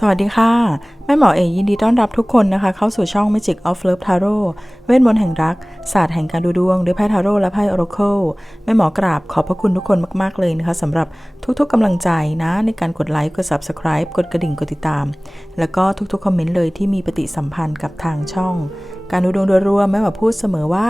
สวัสดีค่ะ แม่หมอเอยินดีต้อนรับทุกคนนะคะ เข้าสู่ช่อง Magic of Love Tarot เวทมนต์แห่งรัก ศาสตร์แห่งการดูดวงด้วยไพ่ทาโร่และไพ่ Oracle แม่หมอกราบขอบพระคุณทุกคนมาก ๆ เลยนะคะสำหรับทุกๆกำลังใจนะ ในการกดไลค์ กด Subscribe กดกระดิ่ง กดติดตาม แล้วก็ทุกๆ คอมเมนต์เลยที่มีปฏิสัมพันธ์กับทางช่อง การดูดวงโดยรวมแม่หมอพูดเสมอว่า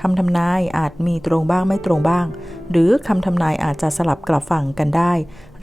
คำทำนายอาจมีตรงบ้างไม่ตรงบ้าง หรือคำทำนายอาจจะสลับกลับฝั่งกันได้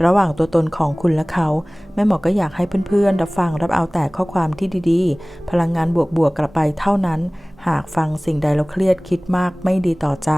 ระหว่างตัวตนของคุณและเขา แม่หมอก็อยากให้เพื่อนๆ รับฟังรับเอาแต่ข้อความที่ดีๆ พลังงานบวกๆกลับไปเท่านั้น หากฟังสิ่งใดแล้วเครียดคิดมากไม่ดีต่อใจ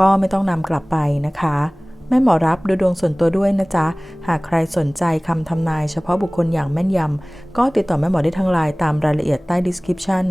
ก็ไม่ต้องนำกลับไปนะคะ แม่หมอรับดูดวงส่วนตัวด้วยนะจ๊ะ หากใครสนใจคำทำนายเฉพาะบุคคลอย่างแม่นยำ ก็ติดต่อแม่หมอได้ทางไลน์ตามรายละเอียดใต้ description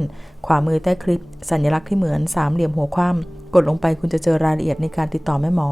ขวามือใต้คลิป สัญลักษณ์ที่เหมือนสามเหลี่ยมหัวคว่ำกดลงไปคุณจะเจอรายละเอียดในการติดต่อแม่หมอ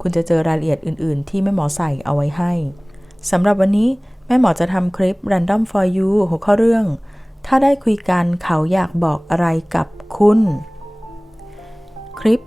คุณจะเจอรายละเอียดอื่น ๆ ที่แม่หมอใส่เอาไว้ให้สำหรับวันนี้แม่หมอจะทำคลิป random for you หัวข้อเรื่อง ถ้าได้คุยกันเขาอยากบอกอะไรกับคุณ คลิป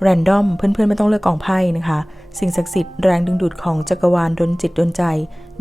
แรนดอมเพื่อนๆไม่ต้องเลือกกองไพ่นะคะ สิ่งศักดิ์สิทธิ์แรงดึงดูดของจักรวาลดนจิตดนใจ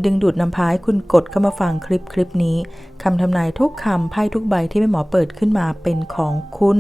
ดึงดูดนำพาให้คุณกดเข้ามาฟังคลิปคลิปนี้คำทำนายทุกคำไพ่ทุกใบที่แม่หมอเปิดขึ้นมาเป็นของคุณ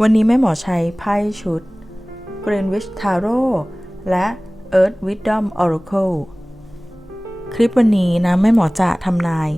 วันนี้แม่หมอใช้ไพ่ชุด Greenwich Tarot และ Earth Wisdom Oracle คลิปวันนี้นะแม่หมอจะทำนาย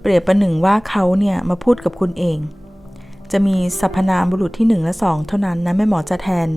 เปรียบประหนึ่งว่าเขาเนี่ยมาพูดกับคุณเอง จะมีสรรพนามบุรุษที่ 1 และ 2 เท่านั้นนะแม่หมอจะแทน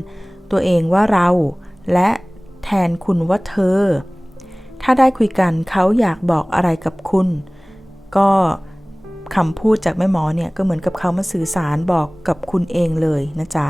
ตัวเองว่าเรา และแทนคุณว่าเธอ ถ้าได้คุยกันเขาอยากบอกอะไรกับคุณ ก็คำพูดจากแม่หมอเนี่ยก็เหมือนกับเขามาสื่อสารบอกกับคุณเองเลยนะจ๊ะ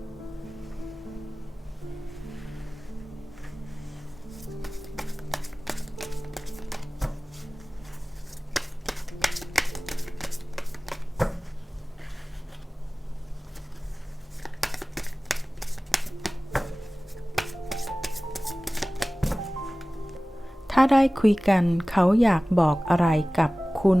ได้คุยกันเขาอยากบอกอะไรกับคุณ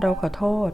เราขอโทษ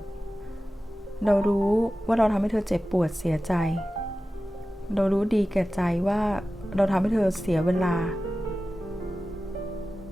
เรารู้ว่าเราทำให้เธอเจ็บปวดเสียใจ เรารู้ดีแก่ใจว่าเราทำให้เธอเสียเวลา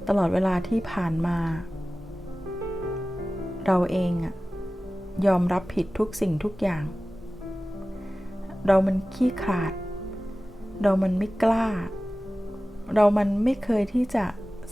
ตลอดเวลาที่ผ่านมา เราเองอะยอมรับผิดทุกสิ่งทุกอย่าง เรามันขี้ขลาด เรามันไม่กล้า เรามันไม่เคยที่จะ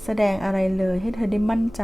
แสดงอะไรเลยให้เธอได้มั่นใจ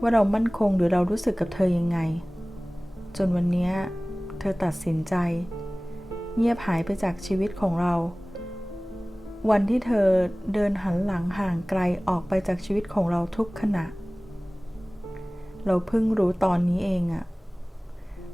ว่าเรามั่นคงหรือเรารู้สึกกับเธอยังไง จนวันนี้เธอตัดสินใจ เงียบหายไปจากชีวิตของเรา วันที่เธอเดินหันหลังห่างไกลออกไปจากชีวิตของเราทุกขณะ เราเพิ่งรู้ตอนนี้เองอะ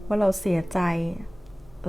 ว่าเราเสียใจ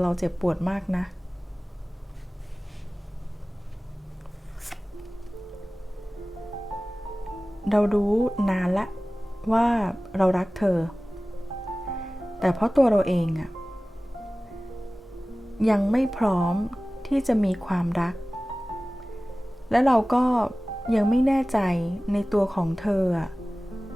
เราเจ็บปวดมากนะ เรารู้นานละว่าเรารักเธอ แต่เพราะตัวเราเองอะยังไม่พร้อมที่จะมีความรัก และเราก็ยังไม่แน่ใจในตัวของเธอ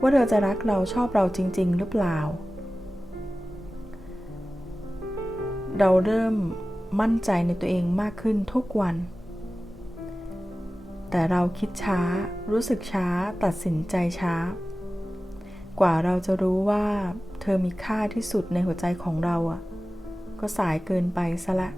ว่าเธอจะรักเราชอบเราจริง ๆ หรือเปล่า เราเริ่มมั่นใจในตัวเองมากขึ้นทุกวัน แต่เราคิดช้า รู้สึกช้า ตัดสินใจช้า กว่าเราจะรู้ว่า เธอมีค่าที่สุดในหัวใจของเราอะก็สายเกินไปซะละ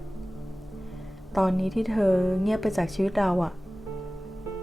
ตอนนี้ที่เธอเงียบไปจากชีวิตเราอะ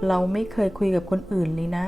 เราไม่เคยคุยกับคนอื่นเลยนะ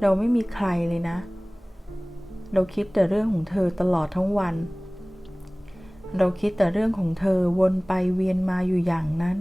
เราไม่มีใครเลยนะ เราคิดแต่เรื่องของเธอตลอดทั้งวัน เราคิดแต่เรื่องของเธอวนไปเวียนมาอยู่อย่างนั้น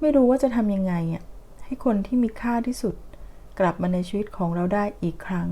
ไม่รู้ว่าจะทำยังไงอะ ให้คนที่มีค่าที่สุด กลับมาในชีวิตของเราได้อีกครั้ง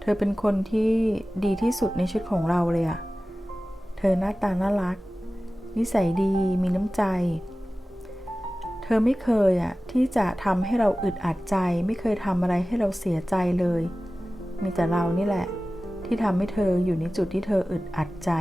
เธอเป็นคนที่ดีที่สุดในชีวิตของเราเลยอะเธอหน้าตาน่ารัก นิสัยดีมีน้ำใจ เธอไม่เคยอะที่จะทำให้เราอึดอัดใจ ไม่เคยทำอะไรให้เราเสียใจเลย มีแต่เรานี่แหละ ที่ทำให้เธออยู่ในจุดที่เธออึดอัดใจ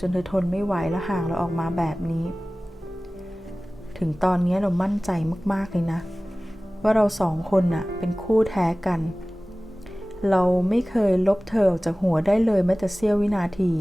จนเธอทนไม่ไหวและห่างเราออกมาแบบนี้ ถึงตอนนี้เรามั่นใจมากๆเลยนะ ว่าเราสองคนน่ะเป็นคู่แท้กัน เราไม่เคยลบเธอออกจากหัวได้เลยแม้แต่เสี้ยววินาที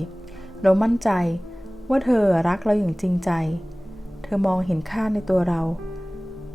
เรามั่นใจว่าเธอรักเราอย่างจริงใจ เธอมองเห็นค่าในตัวเรา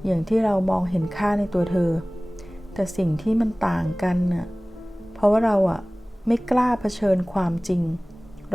อย่างที่เรามองเห็นค่าในตัวเธอ แต่สิ่งที่มันต่างกันน่ะ เพราะว่าเราอะไม่กล้าเผชิญความจริง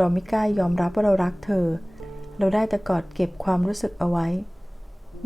เราไม่กล้ายอมรับว่าเรารักเธอ เราได้แต่กอดเก็บความรู้สึกเอาไว้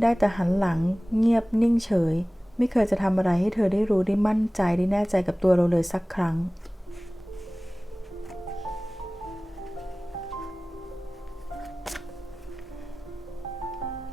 ได้แต่หันหลังเงียบนิ่งเฉย ไม่เคยจะทำอะไรให้เธอได้รู้ได้มั่นใจได้แน่ใจกับตัวเราเลยสักครั้ง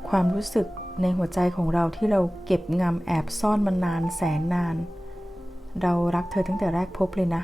ความรู้สึกในหัวใจของเราที่เราเก็บงำแอบซ่อนมานานแสนนาน เรารักเธอตั้งแต่แรกพบเลยนะ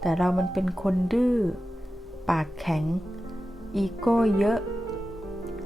แต่เรามันเป็นคนดื้อ ปากแข็ง อีโก้เยอะ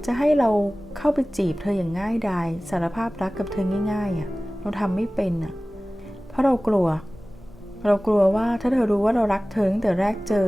จะให้เราเข้าไปจีบเธออย่างง่ายดายสารภาพรักกับเธอง่ายๆอะ่ะ เราทำไม่เป็นอะ เพราะเรากลัว เรากลัวว่าถ้าเธอรู้ว่าเรารักเธอตั้งแต่แรกเจอ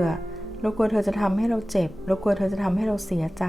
เรากลัวเธอจะทำให้เราเจ็บ เรากลัวเธอจะทำให้เราเสียใจ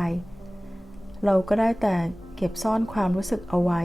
เราก็ได้แต่เก็บซ่อนความรู้สึกเอาไว้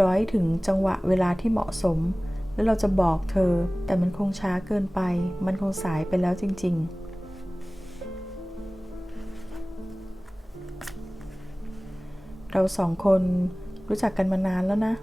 ร้อยถึงจังหวะเวลาที่เหมาะสมแล้วเราจะบอกเธอ แต่มันคงช้าเกินไป มันคงสายไปแล้วจริง ๆ เราสองคนรู้จักกันมานานแล้วนะ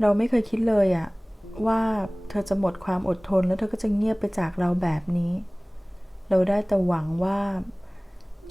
เราไม่เคยคิดเลยอะว่าเธอจะหมดความอดทนแล้วเธอก็จะเงียบไปจากเราแบบนี้ เราได้แต่หวังว่า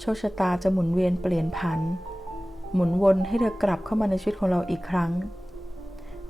โชคชะตาจะหมุนเวียนเปลี่ยนผัน หมุนวนให้เธอกลับเข้ามาในชีวิตของเราอีกครั้ง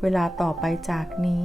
เวลาต่อไปจากนี้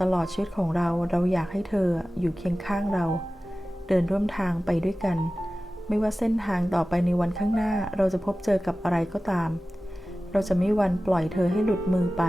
ตลอดชีวิตของเราเราอยากให้เธออยู่เคียงข้างเรา เดินร่วมทางไปด้วยกัน ไม่ว่าเส้นทางต่อไปในวันข้างหน้าเราจะพบเจอกับอะไรก็ตาม เราจะไม่วันปล่อยเธอให้หลุดมือไป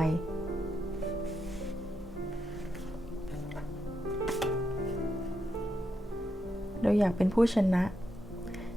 เราอยากเป็นผู้ชนะ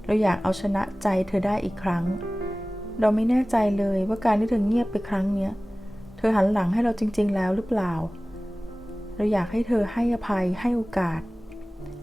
เราอยากเอาชนะใจเธอได้อีกครั้ง เราไม่แน่ใจเลยว่าการที่เธอเงียบไปครั้งเนี้ย เธอหันหลังให้เราจริง ๆ แล้วหรือเปล่า เราอยากให้เธอให้อภัยให้โอกาส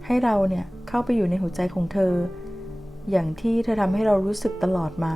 ให้เราเนี่ยเข้าไปอยู่ในหัวใจของเธอ อย่างที่เธอทำให้เรารู้สึกตลอดมา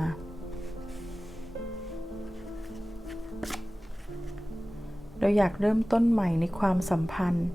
เราอยากเริ่มต้นใหม่ในความสัมพันธ์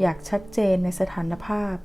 อยากชัดเจนในสถานภาพ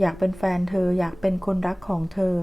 อยากเป็นแฟนเธอ อยากเป็นคนรักของเธอ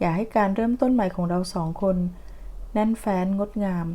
อยากให้การเริ่มต้นใหม่ของเราสองคน แน่นแฟ้นงดงาม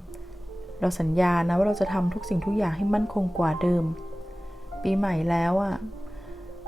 เราสัญญานะว่าเราจะทำทุกสิ่งทุกอย่างให้มั่นคงกว่าเดิม ปีใหม่แล้วอะ่ะ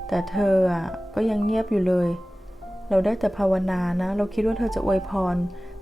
แต่เธออะก็ยังเงียบอยู่เลย เราได้แต่ภาวนานะ เราคิดว่าเธอจะอวยพร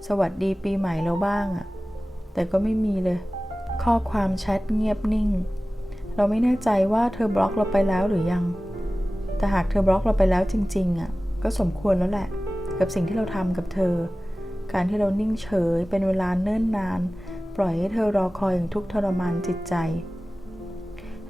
สวัสดีปีใหม่เราบ้างอะ่ะแต่ก็ไม่มีเลย ข้อความแชทเงียบนิ่ง เราไม่แน่ใจว่าเธอบล็อกเราไปแล้วหรือยัง แต่หากเธอบล็อกเราไปแล้วจริงๆอะก็สมควรแล้วแหละ กับสิ่งที่เราทำกับเธอ การที่เรานิ่งเฉยเป็นเวลาเนิ่นนาน ปล่อยให้เธอรอคอยอย่างทุกข์ทรมานจิตใจ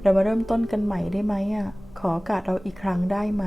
เรามาเริ่มต้นกันใหม่ได้ไหมอะขอโอกาสเราอีกครั้งได้ไหม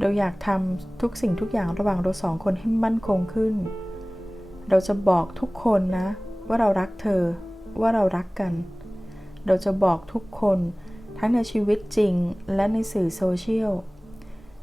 เราอยากทำทุกสิ่งทุกอย่างระหว่างเราสองคนให้มั่นคงขึ้น เราจะบอกทุกคนนะ ว่าเรารักเธอ ว่าเรารักกัน เราจะบอกทุกคนทั้งในชีวิตจริงและในสื่อโซเชียล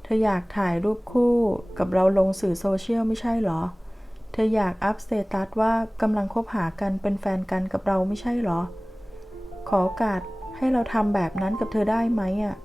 เธออยากถ่ายรูปคู่กับเราลงสื่อโซเชียลไม่ใช่เหรอ เธออยากอัพสเตตัสว่ากำลังคบหากันเป็นแฟนกันกับเราไม่ใช่เหรอ ขอโอกาสให้เราทำแบบนั้นกับเธอได้ไหมอะ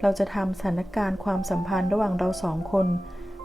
เราจะทำสถานการณ์ความสัมพันธ์ระหว่างเราสองคน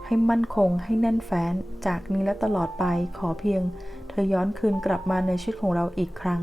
ให้มั่นคงให้แน่นแฟ้นจากนี้และตลอดไปขอเพียง เธอย้อนคืนกลับมาในชีวิตของเราอีกครั้ง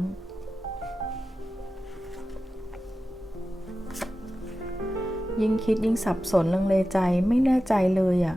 ยิ่งคิดยิ่งสับสนลังเลใจไม่แน่ใจเลยอะ่ะ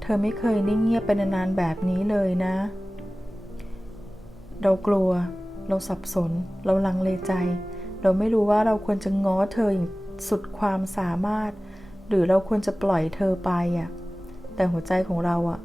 เธอไม่เคยนิ่งเงียบไปนานแบบนี้เลยนะ เรากลัว เราสับสน เราลังเลใจ เราไม่รู้ว่าเราควรจะง้อเธออย่าง สุดความสามารถ หรือเราควรจะปล่อยเธอไปอะ่ะแต่หัวใจของเราอะ่ะ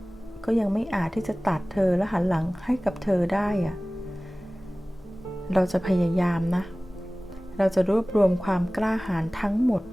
ก็ยังไม่อาจที่จะตัดเธอและหันหลังให้กับเธอได้อะ่ะเราจะพยายามนะ เราจะรวบรวมความกล้าหาญทั้งหมด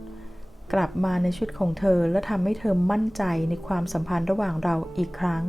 กลับมาในชีวิตของเธอและทำให้เธอมั่นใจในความสัมพันธ์ระหว่างเราอีกครั้ง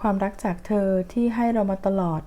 ความรักจากเธอที่ให้เรามาตลอด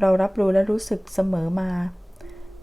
เรารับรู้และรู้สึกเสมอมา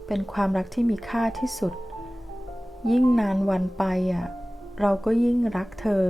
เป็นความรักที่มีค่าที่สุด ยิ่งนานวันไปอะเราก็ยิ่งรักเธอ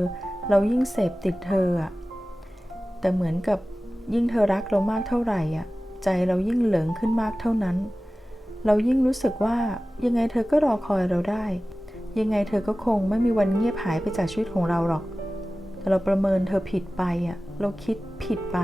เรายิ่งเสพติดเธออะแต่เหมือนกับยิ่งเธอรักเรามากเท่าไหร่อะใจเรายิ่งเหลิงขึ้นมากเท่านั้น เรายิ่งรู้สึกว่ายังไงเธอก็รอคอยเราได้ ยังไงเธอก็คงไม่มีวันเงียบหายไปจากชีวิตของเราหรอก แต่เราประเมินเธอผิดไปอะเราคิดผิดไป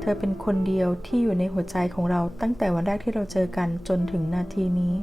เธอเป็นคนเดียวที่อยู่ในหัวใจของเราตั้งแต่วันแรกที่เราเจอกันจนถึงนาทีนี้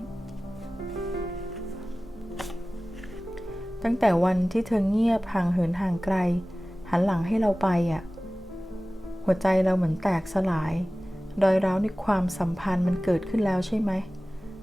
ตั้งแต่วันที่เธอเงียบห่างเหินห่างไกล หันหลังให้เราไปอะ หัวใจเราเหมือนแตกสลายรอยร้าวในความสัมพันธ์มันเกิดขึ้นแล้วใช่ไหม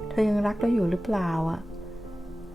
เธอยังรักเราอยู่หรือเปล่าอะ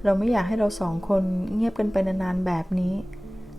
เราไม่อยากให้เราสองคนเงียบกันไปนานๆแบบนี้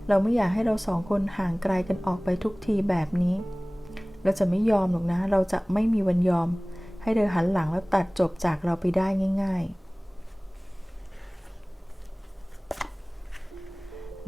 เราไม่อยากให้เราสองคนห่างไกลกันออกไปทุกทีแบบนี้ เราจะไม่ยอมหรอกนะ เราจะไม่มีวันยอม ให้เธอหันหลังแล้วตัดจบจากเราไปได้ง่าย ๆ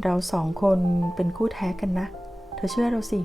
เราสองคนเป็นคู่แท้กันนะ เธอเชื่อเราสิ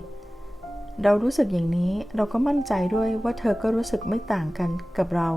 เรารู้สึกอย่างนี้เราก็มั่นใจด้วยว่าเธอก็รู้สึกไม่ต่างกันกับเรา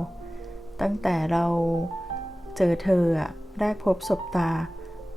ตั้งแต่เราเจอเธอแรกพบศบตา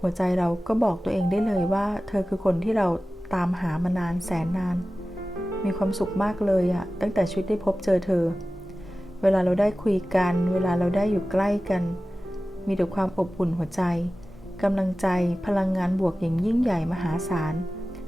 หัวใจเราก็บอกตัวเองได้เลยว่า เธอคือคนที่เราตามหามานานแสนนาน มีความสุขมากเลยอะตั้งแต่ชีวิตได้พบเจอเธอ เวลาเราได้คุยกัน เวลาเราได้อยู่ใกล้กัน มีแต่ความอบอุ่นหัวใจกำลังใจพลังงานบวกอย่างยิ่งใหญ่มหาศาล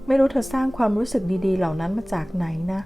ไม่รู้เธอสร้างความรู้สึกดีๆ เหล่านั้นมาจากไหนนะ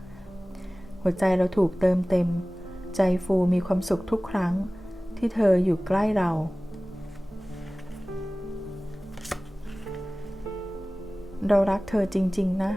หัวใจเราถูกเติมเต็ม ใจฟูมีความสุขทุกครั้ง ที่เธออยู่ใกล้เรา เรารักเธอจริง ๆ นะ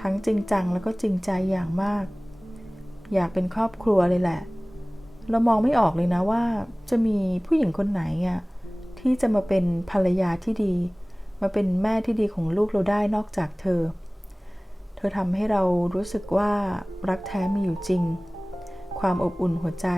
ทั้งจริงจังแล้วก็จริงใจอย่างมาก อยากเป็นครอบครัวเลยแหละ เรามองไม่ออกเลยนะว่าจะมีผู้หญิงคนไหนอะที่จะมาเป็นภรรยาที่ดี มาเป็นแม่ที่ดีของลูกเราได้นอกจากเธอ เธอทำให้เรารู้สึกว่ารักแท้มีอยู่จริง ความอบอุ่นหัวใจ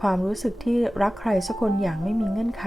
ความรู้สึกที่รักใครสักคนอย่างไม่มีเงื่อนไข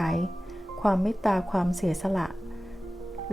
ความเมตตาความเสียสละ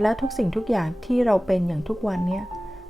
และทุกสิ่งทุกอย่างที่เราเป็นอย่างทุกวันเนี้ย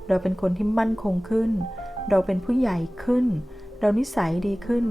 เราเป็นคนที่มั่นคงขึ้น เราเป็นผู้ใหญ่ขึ้น เรานิสัยดีขึ้น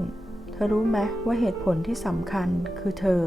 เธอรู้ไหมว่าเหตุผลที่สำคัญคือเธอ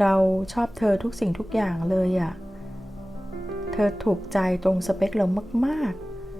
เราชอบเธอทุกสิ่งทุกอย่างเลยอะ่ะ เธอถูกใจตรงสเปคเรามาก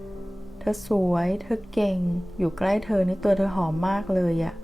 ๆ เธอสวย เธอเก่ง อยู่ใกล้เธอนี่ตัวเธอหอมมากเลยอะ่ะ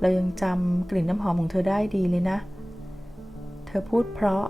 เรายังจำกลิ่นน้ำหอมของเธอได้ดีเลยนะเธอพูดเพราะ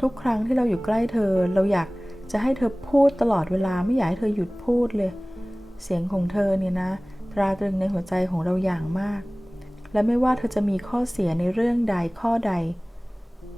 ทุกครั้งที่เราอยู่ใกล้เธอ เราอยากจะให้เธอพูดตลอดเวลาไม่อยากให้เธอหยุดพูดเลย เสียงของเธอเนี่ยนะ ตราตรึงในหัวใจของเราอย่างมาก และไม่ว่าเธอจะมีข้อเสียในเรื่องใดข้อใด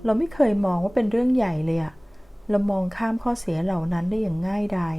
เราไม่เคยมองว่าเป็นเรื่องใหญ่เลยอะเรามองข้ามข้อเสียเหล่านั้นได้อย่างง่ายดาย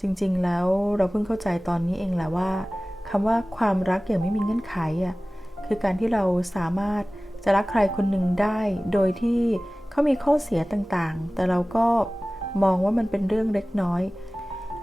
จริงๆ แล้วเราเพิ่งเข้าใจตอนนี้เองแหละว่าคำว่าความรักอย่างไม่มีเงื่อนไขอะคือการที่เราสามารถ จะรักใครคนหนึ่งได้ โดยที่เขามีข้อเสียต่างๆ แต่เราก็มองว่ามันเป็นเรื่องเล็กน้อย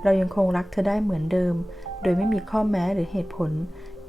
เรายังคงรักเธอได้เหมือนเดิม โดยไม่มีข้อแม้หรือเหตุผล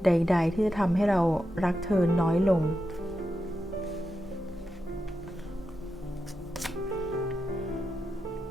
ใด ๆ ที่จะทำให้เรารักเธอน้อยลง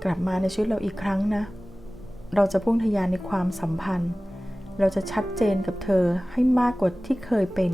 กลับมาในชีวิตเราอีกครั้งนะ เราจะพุ่งทะยานในความสัมพันธ์ เราจะชัดเจนกับเธอให้มากกว่าที่เคยเป็น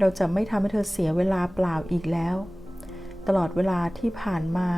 เราจะไม่ทำให้เธอเสียเวลาเปล่าอีกแล้ว ตลอดเวลาที่ผ่านมา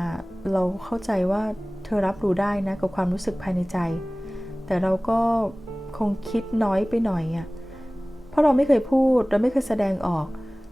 เราเข้าใจว่าเธอรับรู้ได้นะกับความรู้สึกภายในใจ แต่เราก็คงคิดน้อยไปหน่อยอะ่ะเพราะเราไม่เคยพูด เราไม่เคยแสดงออก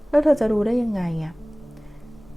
แล้วเธอจะรู้ได้ยังไงอะ่ะ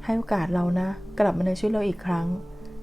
ให้โอกาสเรานะ กลับมาในชีวิตเราอีกครั้ง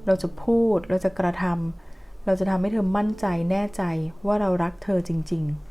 เราจะพูดเราจะกระทำเราจะทำให้เธอมั่นใจแน่ใจว่าเรารักเธอจริง ๆ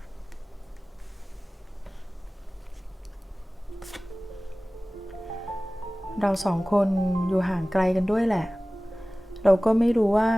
เราสองคนอยู่ห่างไกลกันด้วยแหละ เราก็ไม่รู้ว่า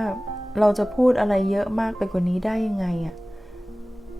เราจะพูดอะไรเยอะมากไปกว่านี้ได้ยังไงอะ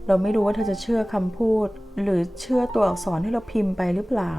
เราไม่รู้ว่าเธอจะเชื่อคำพูด หรือเชื่อตัวอักษรที่เราพิมพ์ไปหรือเปล่า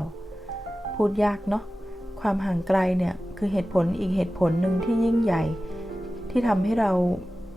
พูดยากเนาะความห่างไกลเนี่ยคือเหตุผลอีกเหตุผลหนึ่งที่ยิ่งใหญ่ ที่ทำให้เรา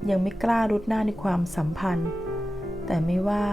ยังไม่กล้ารุดหน้าในความสัมพันธ์ แต่ไม่ว่า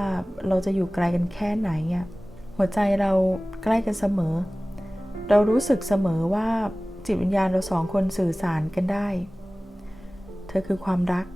เราจะอยู่ไกลกันแค่ไหนอะหัวใจเราใกล้กันเสมอ เรารู้สึกเสมอว่าจิตวิญญาณเราสองคนสื่อสารกันได้ เธอคือความรัก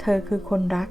เธอคือคนรัก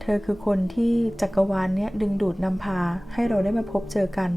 เธอคือคนที่จักรวาลเนี้ยดึงดูดนำพาให้เราได้มาพบเจอกัน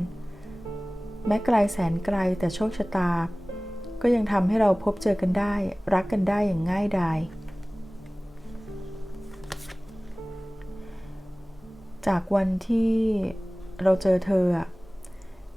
แม้ไกลแสนไกลแต่โชคชะตา ก็ยังทำให้เราพบเจอกันได้ รักกันได้อย่างง่ายดายจากวันที่เราเจอเธออะ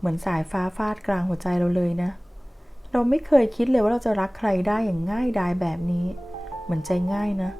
เหมือนสายฟ้าฟาดกลางหัวใจเราเลยนะ เราไม่เคยคิดเลยว่าเราจะรักใครได้อย่างง่ายดายแบบนี้ เหมือนใจง่ายนะ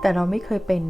แต่เราไม่เคยเป็น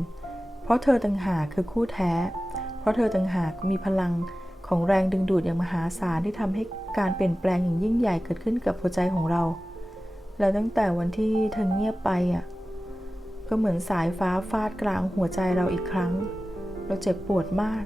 เพราะเธอต่างหากคือคู่แท้ เพราะเธอต่างหากมีพลังของแรงดึงดูดอย่างมหาศาลที่ทำให้การเปลี่ยนแปลงอย่างยิ่งใหญ่เกิดขึ้นกับหัวใจของเรา แล้วตั้งแต่วันที่เธอเงียบไปอะ ก็เหมือนสายฟ้าฟาดกลางหัวใจเราอีกครั้ง เราเจ็บปวดมาก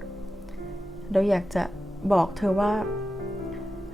เราอยากจะ บอกเธอว่า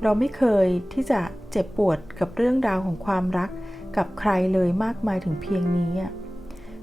เราไม่เคยที่จะเจ็บปวดกับเรื่องราวของความรักกับใครเลยมากมายถึงเพียงนี้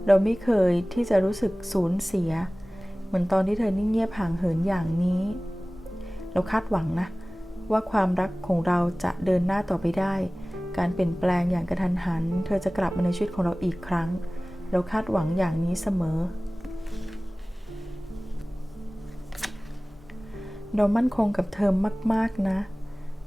เราไม่เคยที่จะรู้สึกสูญเสีย เหมือนตอนที่เธอนิ่งเงียบห่างเหินอย่างนี้ เราคาดหวังนะ ว่าความรักของเราจะเดินหน้าต่อไปได้ การเปลี่ยนแปลงอย่างกระทันหัน เธอจะกลับมาในชีวิตของเราอีกครั้ง เราคาดหวังอย่างนี้เสมอ เรามั่นคงกับเธอมาก ๆ นะ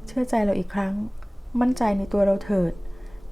เชื่อใจเราอีกครั้ง มั่นใจในตัวเราเถิด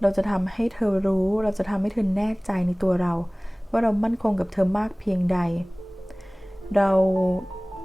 เราจะทำให้เธอรู้ เราจะทำให้เธอแน่ใจในตัวเรา ว่าเรามั่นคงกับเธอมากเพียงใด เรา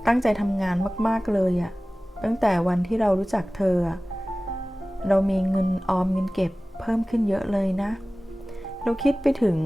ตั้งใจทำงานมาก ๆ เลยอะตั้งแต่วันที่เรารู้จักเธอ เรามีเงินออมเงินเก็บเพิ่มขึ้นเยอะเลยนะ เราคิดไปถึง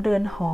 เรือนหอ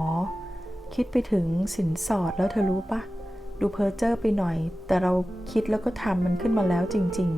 คิดไปถึงสินสอดแล้วเธอรู้ปะ ดูเพอเจอร์ไปหน่อย แต่เราคิดแล้วก็ทำมันขึ้นมาแล้วจริง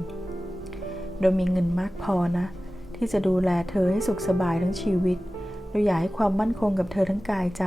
ๆ เรามีเงินมากพอนะ ที่จะดูแลเธอให้สุขสบายทั้งชีวิต เราอยากให้ความมั่นคงกับเธอทั้งกายใจ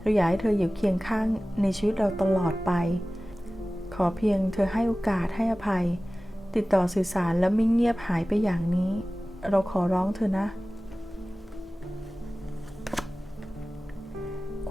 เราอยากให้เธออยู่เคียงข้างในชีวิตเราตลอดไป ขอเพียงเธอให้โอกาสให้อภัย ติดต่อสื่อสารแล้วไม่เงียบหายไปอย่างนี้ เราขอร้องเธอนะ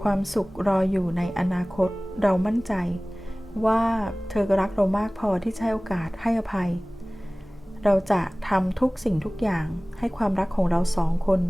ความสุขรออยู่ในอนาคตเรามั่นใจ ว่าเธอรักเรามากพอที่จะให้โอกาสให้อภัย เราจะทำทุกสิ่งทุกอย่างให้ความรักของเราสองคน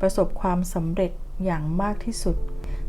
ประสบความสำเร็จอย่างมากที่สุด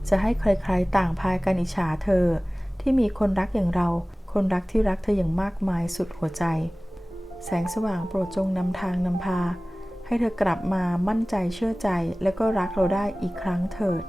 จะให้ใครๆต่างพากันอิจฉาเธอ ที่มีคนรักอย่างเรา คนรักที่รักเธออย่างมากมายสุดหัวใจ แสงสว่างโปรดจงนำทางนำพา ให้เธอกลับมามั่นใจเชื่อใจและก็รักเราได้อีกครั้งเถิด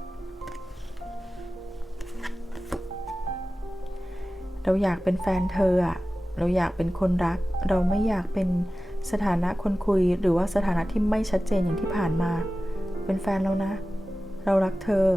เราอยากเป็นแฟนเธออะเราอยากเป็นคนรัก เราไม่อยากเป็นสถานะคนคุย หรือว่าสถานะที่ไม่ชัดเจนอย่างที่ผ่านมา เป็นแฟนเรานะ เรารักเธอ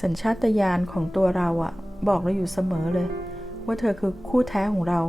สัญชาตญาณของตัวเราอะบอกเราอยู่เสมอเลย ว่าเธอคือคู่แท้ของเรา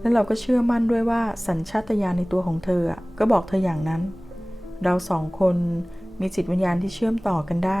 และเราก็เชื่อมั่นด้วยว่าสัญชาตญาณในตัวของเธออะก็บอกเธออย่างนั้น เราสองคนมีจิตวิญญาณที่เชื่อมต่อกันได้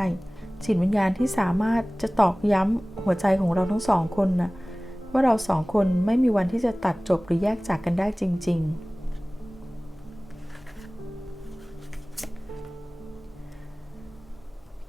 จิตวิญญาณที่สามารถจะตอกย้ำหัวใจของเราทั้งสองคนนะว่าเราสองคนไม่มีวันที่จะตัดจบหรือแยกจากกันได้จริง ๆ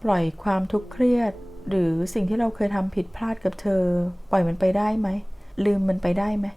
ปล่อยความทุกข์เครียด หรือสิ่งที่เราเคยทำผิดพลาดกับเธอ ปล่อยมันไปได้ไหม ลืมมันไปได้ไหม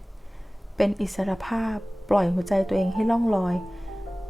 เป็นอิสรภาพ ปล่อยหัวใจตัวเองให้ล่องลอย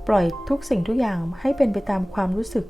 ปล่อยทุกสิ่งทุกอย่างให้เป็นไปตามความรู้สึก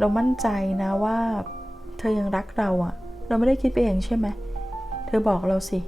เรามั่นใจนะว่า เธอยังรักเราอะเราไม่ได้คิดไปเองใช่ไหมเธอบอกเราสิ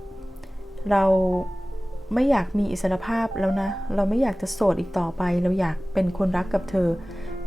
เราไม่อยากมีอิสรภาพแล้วนะ เราไม่อยากจะโสดอีกต่อไป เราอยากเป็นคนรักกับเธอ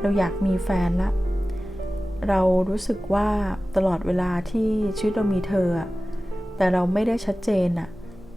เราอยากมีแฟนละ เรารู้สึกว่าตลอดเวลาที่ชีวิตเรามีเธออะแต่เราไม่ได้ชัดเจนอะ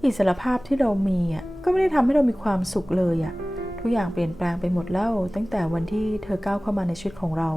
อิสรภาพที่เรามีอะก็ไม่ได้ทำให้เรามีความสุขเลยอะทุกอย่างเปลี่ยนแปลงไปหมดแล้วตั้งแต่วันที่เธอก้าวเข้ามาในชีวิตของเรา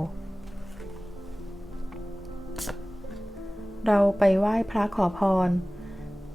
เราไปไหว้พระขอพร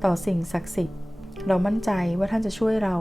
ต่อสิ่งศักดิ์สิทธิ์ เรามั่นใจว่าท่านจะช่วยเรา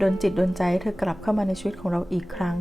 ดลจิตดลใจให้เธอกลับเข้ามาในชีวิตของเราอีกครั้ง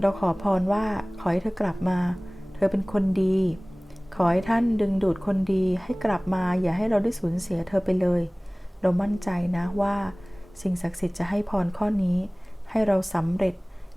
เราขอพรว่าขอให้เธอกลับมา เธอเป็นคนดี ขอให้ท่านดึงดูดคนดีให้กลับมาอย่าให้เราได้สูญเสียเธอไปเลย เรามั่นใจนะว่า สิ่งศักดิ์สิทธิ์จะให้พรข้อนี้ ให้เราสำเร็จ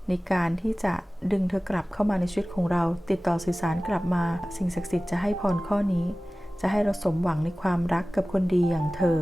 ในการที่จะดึงเธอกลับเข้ามาในชีวิตของเรา ติดต่อสื่อสารกลับมา สิ่งศักดิ์สิทธิ์จะให้พรข้อนี้ จะให้เราสมหวังในความรักกับคนดีอย่างเธอ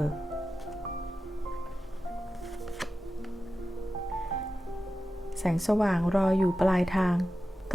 แสงสว่างรออยู่ปลายทาง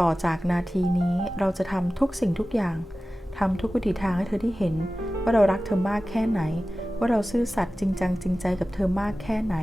ต่อจากนาทีนี้เราจะทำทุกสิ่งทุกอย่างทำทุกวิถีทางให้เธอได้เห็น ว่าเรารักเธอมากแค่ไหน ว่าเราซื่อสัตย์จริงจังจริงใจกับเธอมากแค่ไหน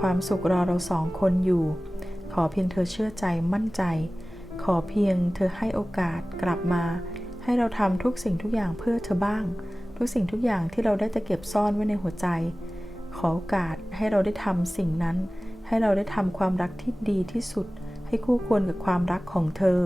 ความสุขรอเราสองคนอยู่ ขอเพียงเธอเชื่อใจมั่นใจ ขอเพียงเธอให้โอกาสกลับมา ให้เราทำทุกสิ่งทุกอย่างเพื่อเธอบ้าง ทุกสิ่งทุกอย่างที่เราได้ตะเก็บซ่อนไว้ในหัวใจ ขอโอกาสให้เราได้ทำสิ่งนั้น ให้เราได้ทำความรักที่ดีที่สุด ให้คู่ควรกับความรักของเธอ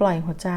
ปล่อยหัวใจ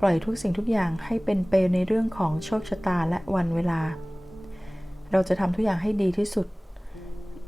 ปล่อยทุกสิ่งทุกอย่างให้เป็นไปในเรื่องของโชคชะตาและวันเวลา เราจะทำทุกอย่างให้ดีที่สุด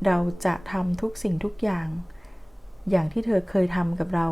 เราจะทำทุกสิ่งทุกอย่าง อย่างที่เธอเคยทำกับเรา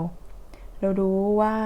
เรารู้ว่า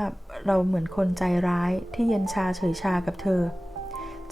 เราเหมือนคนใจร้ายที่เย็นชาเฉยชากับเธอ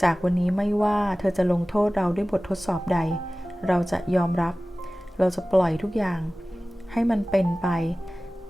จากวันนี้ไม่ว่าเธอจะลงโทษเราด้วยบททดสอบใด เราจะยอมรับ เราจะปล่อยทุกอย่าง ให้มันเป็นไป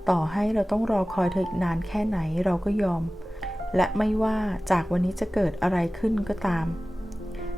ต่อให้เราต้องรอคอยเธออีกนานแค่ไหนเราก็ยอม และไม่ว่าจากวันนี้จะเกิดอะไรขึ้นก็ตาม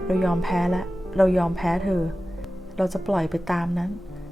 เรายอมแพ้และ เรายอมแพ้เธอ เราจะปล่อยไปตามนั้น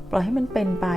ปล่อยให้มันเป็นไป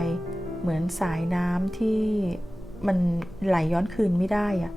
เหมือนสายน้ำที่มันไหลย้อนคืนไม่ได้อะ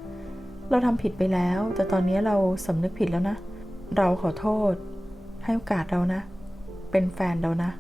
เราทำผิดไปแล้ว แต่ตอนนี้เราสำนึกผิดแล้วนะ เราขอโทษ ให้โอกาสเรานะ เป็นแฟนเรานะ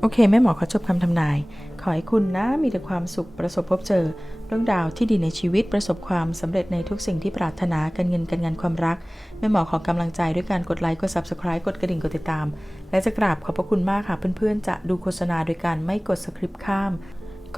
โอเคแม่หมอขอจบคำทำนาย ขอให้คุณนะมีแต่ความสุขประสบพบเจอ เรื่องราวที่ดีในชีวิตประสบความสำเร็จในทุกสิ่งที่ปรารถนาการเงินการงานความรักแม่หมอขอกำลังใจด้วยการกดไลค์กด Subscribe กดกระดิ่งกดติดตาม และจะกราบขอบพระคุณมากค่ะเพื่อนๆ จะดูโฆษณาโดยการไม่กดสคริปต์ข้าม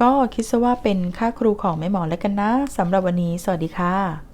ก็คิดซะว่าเป็นค่าครูของแม่หมอแล้วกันนะสำหรับวันนี้ สวัสดีค่ะ